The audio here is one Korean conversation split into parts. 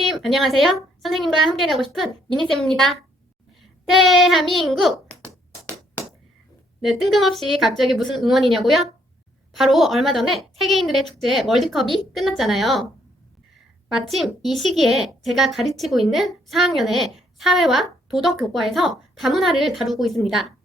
선생님, 안녕하세요. 선생님과 함께 가고 싶은 미니쌤입니다. 대한민국! 네, 뜬금없이 갑자기 무슨 응원이냐고요? 바로 얼마 전에 세계인들의 축제 월드컵이 끝났잖아요. 마침 이 시기에 제가 가르치고 있는 4학년의 사회와 도덕 교과에서 다문화를 다루고 있습니다.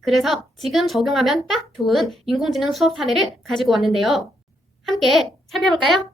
그래서 지금 적용하면 딱 좋은 인공지능 수업 사례를 가지고 왔는데요. 함께 살펴볼까요?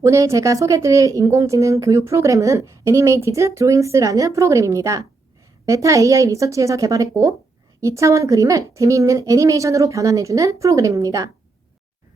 오늘 제가 소개드릴 인공지능 교육 프로그램은 애니메이티드 드로잉스라는 프로그램입니다. 메타 AI 리서치에서 개발했고 2차원 그림을 재미있는 애니메이션으로 변환해주는 프로그램입니다.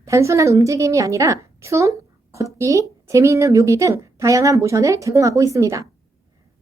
단순한 움직임이 아니라 춤, 걷기, 재미있는 묘기 등 다양한 모션을 제공하고 있습니다.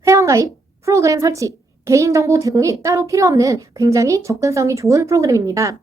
회원가입, 프로그램 설치, 개인정보 제공이 따로 필요 없는 굉장히 접근성이 좋은 프로그램입니다.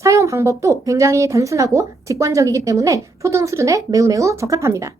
사용 방법도 굉장히 단순하고 직관적이기 때문에 초등 수준에 매우 매우 적합합니다.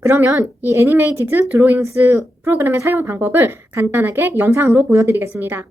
그러면 이 애니메이티드 드로잉스 프로그램의 사용 방법을 간단하게 영상으로 보여드리겠습니다.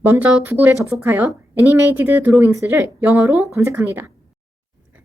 먼저 구글에 접속하여 애니메이티드 드로잉스를 영어로 검색합니다.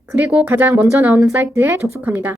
그리고 가장 먼저 나오는 사이트에 접속합니다.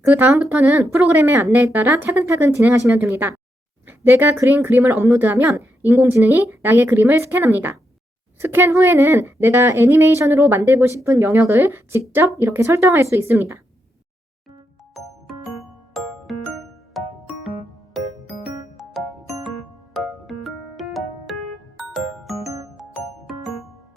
그 다음부터는 프로그램의 안내에 따라 차근차근 진행하시면 됩니다. 내가 그린 그림을 업로드하면 인공지능이 나의 그림을 스캔합니다. 스캔 후에는 내가 애니메이션으로 만들고 싶은 영역을 직접 이렇게 설정할 수 있습니다.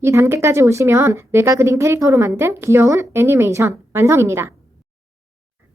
이 단계까지 오시면 내가 그린 캐릭터로 만든 귀여운 애니메이션 완성입니다.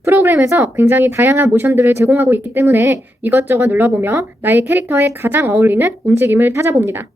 프로그램에서 굉장히 다양한 모션들을 제공하고 있기 때문에 이것저것 눌러보며 나의 캐릭터에 가장 어울리는 움직임을 찾아봅니다.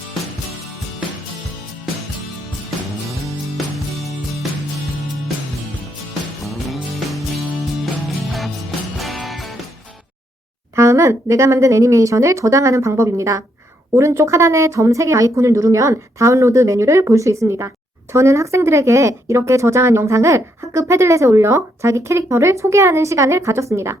다음은 내가 만든 애니메이션을 저장하는 방법입니다. 오른쪽 하단의 점 3개 아이콘을 누르면 다운로드 메뉴를 볼 수 있습니다. 저는 학생들에게 이렇게 저장한 영상을 학급 패들렛에 올려 자기 캐릭터를 소개하는 시간을 가졌습니다.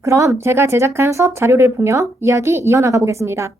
그럼 제가 제작한 수업 자료를 보며 이야기 이어나가 보겠습니다.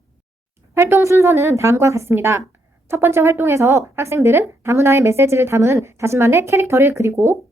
활동 순서는 다음과 같습니다. 첫 번째 활동에서 학생들은 다문화의 메시지를 담은 자신만의 캐릭터를 그리고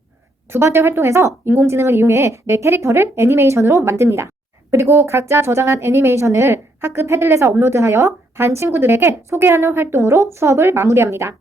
두 번째 활동에서 인공지능을 이용해 내 캐릭터를 애니메이션으로 만듭니다. 그리고 각자 저장한 애니메이션을 학급 패들렛에 업로드하여 반 친구들에게 소개하는 활동으로 수업을 마무리합니다.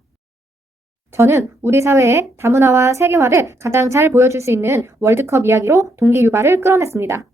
저는 우리 사회의 다문화와 세계화를 가장 잘 보여줄 수 있는 월드컵 이야기로 동기 유발을 끌어냈습니다.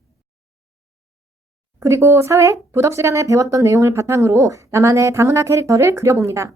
그리고 사회, 도덕 시간에 배웠던 내용을 바탕으로 나만의 다문화 캐릭터를 그려봅니다.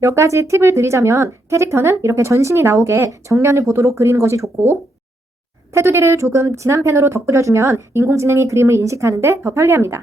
몇 가지 팁을 드리자면 캐릭터는 이렇게 전신이 나오게 정면을 보도록 그리는 것이 좋고 테두리를 조금 진한 펜으로 덧그려주면 인공지능이 그림을 인식하는데 더 편리합니다.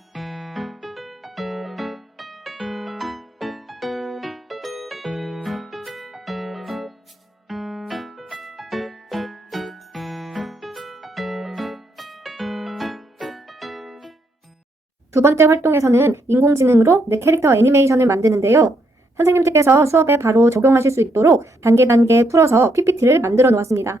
두 번째 활동에서는 인공지능으로 내 캐릭터 애니메이션을 만드는데요. 선생님들께서 수업에 바로 적용하실 수 있도록 단계 단계 풀어서 PPT를 만들어 놓았습니다.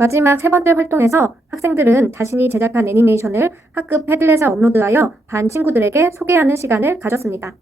마지막 세 번째 활동에서 학생들은 자신이 제작한 애니메이션을 학급 패들렛에 업로드하여 반 친구들에게 소개하는 시간을 가졌습니다.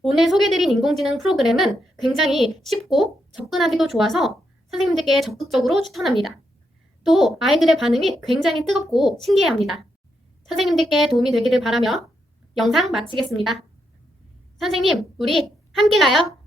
오늘 소개드린 인공지능 프로그램은 굉장히 쉽고 접근하기도 좋아서 선생님들께 적극적으로 추천합니다. 또 아이들의 반응이 굉장히 뜨겁고 신기해합니다. 선생님들께 도움이 되기를 바라며 영상 마치겠습니다. 선생님, 우리 함께 가요.